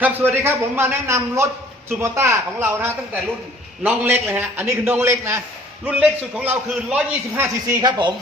ครับสวัสดีครับผมมาแนะนำรถซูโมต้าของเรานะฮะตั้งแต่รุ่นน้องเล็กเลยฮะอันนี้คือน้องเล็กนะ รุ่นเล็กสุดของเราคือ 125ซีซีครับผม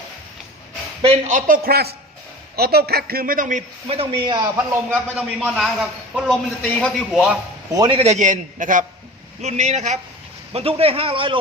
เป็นออโต้คลัสออโต้คลัสคือไม่ต้องมีไม่ต้องมีพัดลมครับ ไม่ต้องมีหม้อน้ำครับพัดลมมันจะตีเข้าที่หัว หัวนี่ก็จะเย็นนะครับ รุ่นนี้นะครับบรรทุกได้ 500 โล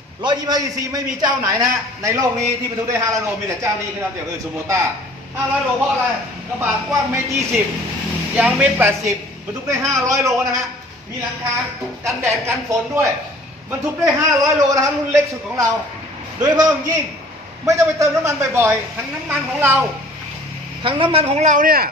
125ซีซีไม่มีเจ้าไหนนะฮะในโลกนี้ที่บรรทุกได้ 500 โลมีแต่เจ้านี้นะครับเดี๋ยวคือซูโมต้า500 โลเพราะอะไรกระบะกว้างเมตร20ยางเมตร80 บรรทุกได้ 500 โลนะฮะ มีหลังคากันแดดกันฝนด้วย บรรทุกได้ 500 โลนะฮะรุ่นเล็กสุดของเรา โดยเฉพาะอย่างยิ่ง ไม่ต้องไปเติมน้ำมันบ่อยๆ ทั้งน้ำมันของเรา ทั้งน้ำมันของเราเนี่ย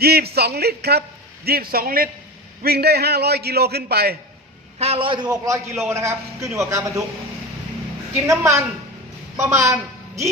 22 ลิตรครับ 22 ลิตร วิ่งได้ 500 กิโลขึ้นไป 500ถึง600 กิโลนะครับ ขึ้นอยู่กับการบรรทุก กินน้ำมันประมาณ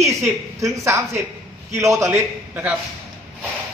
20ถึง30 กิโลต่อลิตรนะครับ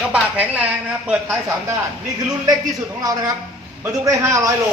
กระบะแข็งแรงนะครับ เปิดท้ายสามด้าน นี่คือรุ่นเล็กที่สุดของเรานะครับบรรทุกได้ 500 โล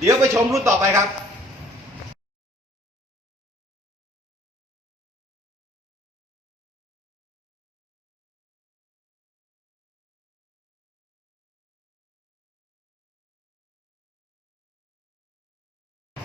เดี๋ยวไปชมรุ่นต่อไปครับ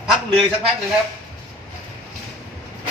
พักเหนื่อยสักแป๊บหนึงครับ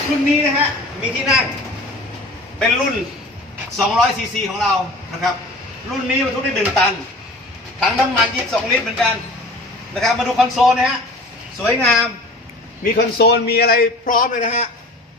รุ่นนี้นะฮะ มีที่นั่ง เป็นรุ่น 200ซีซีของเรานะครับ รุ่นนี้บรรทุกได้ 1 ตัน ถังน้ำมัน 22 ลิตรเหมือนกันนะครับ มาดูคอนโซลนะฮะ สวยงาม มีคอนโซล มีอะไรพร้อมเลยนะฮะ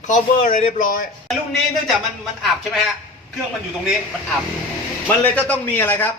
cover อะไรเรียบร้อย รุ่นนี้เนื่องจากมันมันอับใช่ไหมฮะ เครื่องมันอยู่ตรงนี้ มันอับ มันเลยจะต้องมีอะไรครับ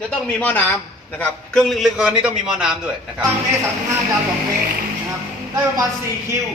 จะต้องมีหม้อน้ำนะครับ เครื่องลึกๆกว่านี้ต้องมีหม้อน้ำด้วยนะครับตั้งเมตรสามห้ายาวสองเมตรนะครับ ได้ประมาณ4คิว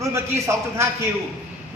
รุ่นเมื่อกี้ 2.5 คิว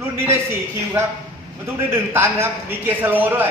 รุ่นนี้ได้ 4 คิวครับ บรรทุกได้1ตันครับ มีเกียร์สโลด้วย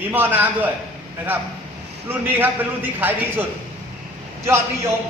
มีหม้อน้ำด้วยนะครับ รุ่นนี้ครับเป็นรุ่นที่ขายดีสุด ยอดนิยม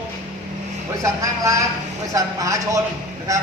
บริษัทห้างร้าน บริษัทมหาชนนะครับ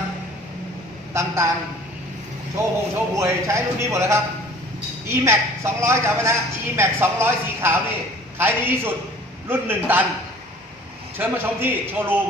ต่างๆ โชว์หงโชว์หวย ใช้รุ่นนี้หมดเลยครับ e-max 200จำไว้นะ e-max 200 สีขาวนี่ ขายดีที่สุด รุ่น1ตัน เชิญมาชมที่โชว์รูม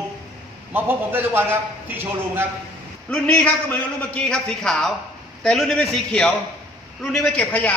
มาพบผมได้ทุกวันครับ ที่โชว์รูมครับ รุ่นนี้ครับก็เหมือนรุ่นเมื่อกี้ครับ สีขาว แต่รุ่นนี้เป็นสีเขียว รุ่นนี้ไว้เก็บขยะ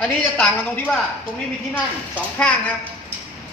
อันนี้จะต่างกันตรงที่ว่า ตรงนี้มีที่นั่งสองข้างครับ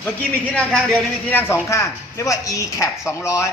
เมื่อกี้มีที่นั่งข้างเดียวนี่มีที่นั่งสองข้าง เรียกว่า e cap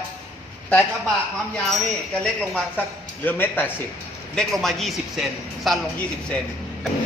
200 แต่กระบะความยาวนี่จะเล็กลงมาสักเหลือเมตรแปดสิบเล็กลงมา 20 เซนสั้นลง 20 เซน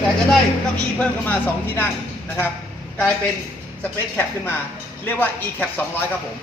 แต่จะได้เก้าอี้เพิ่มขึ้นมา 2 ที่นั่งนะครับ กลายเป็นสเปซแคปขึ้นมา เรียกว่า e cap 200 ครับผม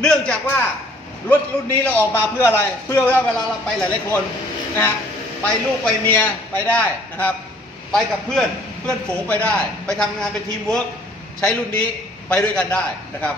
เนื่องจากว่ารถรุ่นนี้เราออกมาเพื่ออะไร เพื่อว่าเวลาเราไปหลายๆคนนะฮะ ไปลูกไปเมียไปได้นะครับ ไปกับเพื่อนเพื่อนฝูงไปได้ ไปทำงานเป็นทีมเวิร์กใช้รุ่นนี้ไปด้วยกันได้นะครับ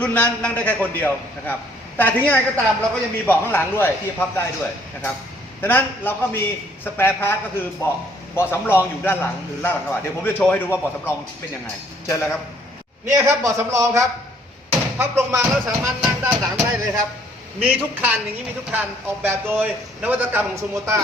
รุ่นนั้นนั่งได้แค่คนเดียวนะครับ แต่ถึงยังไงก็ตามเราก็ยังมีเบาะข้างหลังด้วยที่พับได้ด้วยนะครับฉะนั้นเราก็มีสแปร์พาร์ทก็คือเบาะเบาะสำรองอยู่ด้านหลังหรือด้านหลังกระบะเดี๋ยวผมจะโชว์ให้ดูว่าเบาะสำรองเป็นยังไงเชิญเลยครับเนี่ยครับเบาะสำรองครับพับลงมาแล้วสามารถนั่งด้านหลังได้เลยครับ มีทุกคันอย่างนี้มีทุกคันออกแบบโดยนวัตกรรมของซูโมต้า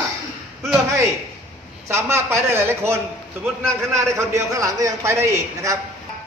เพื่อให้สามารถไปได้หลายๆคน สมมตินั่งข้างหน้าได้คนเดียวข้างหลังก็ยังไปได้อีกนะครับ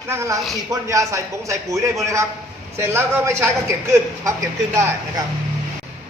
นั่งข้างหลังฉีดพ่นยาใส่ผงใส่ปุ๋ยได้หมดเลยครับ เสร็จแล้วก็ไม่ใช้ก็เก็บขึ้นพับเก็บขึ้นได้นะครับ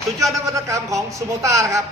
สุดยอดนวัตกรรมของซูโมต้านะครับ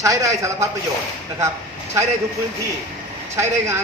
ใช้ได้สารพัดประโยชน์นะครับ ใช้ได้ทุกพื้นที่ ใช้ได้งาน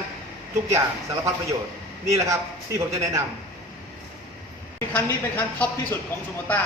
ทุกอย่างสารพัดประโยชน์ นี่แหละครับที่ผมจะแนะนำคันนี้เป็นคันท็อปที่สุดของซูโมต้า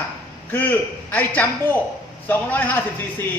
คือไอจัมโบ้ 250ซีซี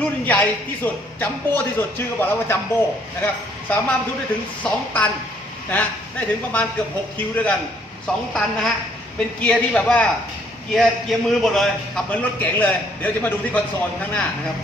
รุ่นใหญ่ที่สุด จัมโบ้ที่สุด ชื่อก็บอกแล้วว่าจัมโบ้นะครับ สามารถบรรทุกได้ถึง 2 ตันนะฮะ ได้ถึงประมาณเกือบ 6 คิวด้วยกัน 2 ตันนะฮะ เป็นเกียร์ที่แบบว่า เกียร์เกียร์มือหมดเลย ขับเหมือนรถเก๋งเลย เดี๋ยวจะมาดูที่คอนโซลข้างหน้านะครับ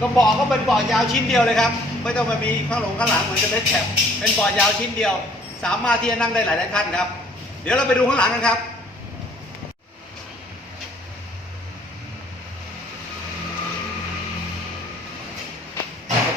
ก็เบาะก็เป็นเบาะยาวชิ้นเดียวเลยครับ ไม่ต้องมามีข้างหลงข้างหลังเหมือนจะเป็นแคปเป็นเบาะยาวชิ้นเดียว สามารถที่จะนั่งได้หลายๆท่านครับ เดี๋ยวเราไปดูข้างหลังกันครับ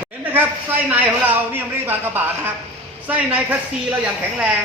เห็น ไส้ในของเรานี่ยังไม่ได้บางกระบาดนะครับ ไส้ในคัสซีเราอย่างแข็งแรง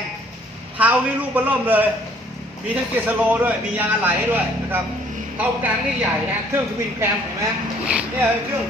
เท้านี่ลูกบอลเริ่มเลย มีทั้งเกียร์สโลว์ด้วย มียางอะไหล่ให้ด้วยนะครับเท้ากลางนี่ใหญ่นะเครื่องสวิงแคมเห็นไหมเนี่ยเครื่อง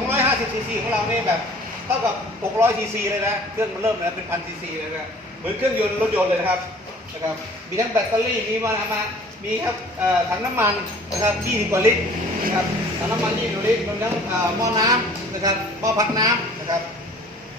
250ซีซีของเราเนี่ยแบบเท่ากับ 600ซีซีเลยนะ เครื่องมันเริ่มแล้วเป็นพันซีซีเลยนะเหมือนเครื่องยนต์รถยนต์เลยนะครับนะครับมีทั้งแบตเตอรี่มีมามามีครับถังน้ำมันนะครับ20กว่าลิตรนะครับ ถังน้ำมัน20กว่าลิตรรวมทั้งหม้อน้ำนะครับหม้อพักน้ำนะครับ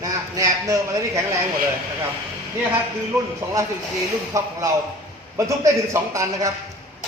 นะฮะแหนบเนิมอะไรที่แข็งแรงหมดเลยนะครับนี่ครับคือรุ่น2 1 4รุ่นท็อปของเรา บรรทุกได้ถึง 2 ตันนะครับ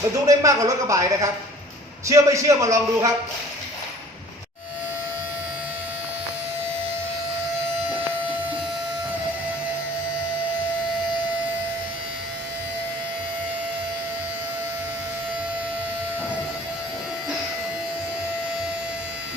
บรรทุกได้มากกว่ารถกระบะนะครับ เชื่อไม่เชื่อมาลองดูครับ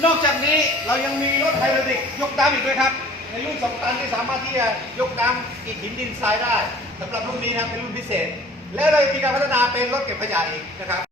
นอกจากนี้เรายังมีรถไฮดรอลิกยกดำอีกด้วยครับ ในรุ่น2ตันที่สามารถที่จะยกดำอิฐหินดินทรายได้สำหรับรุ่นนี้นะครับเป็นรุ่นพิเศษ และเรามีการพัฒนาเป็นรถเก็บขยะอีกนะครับ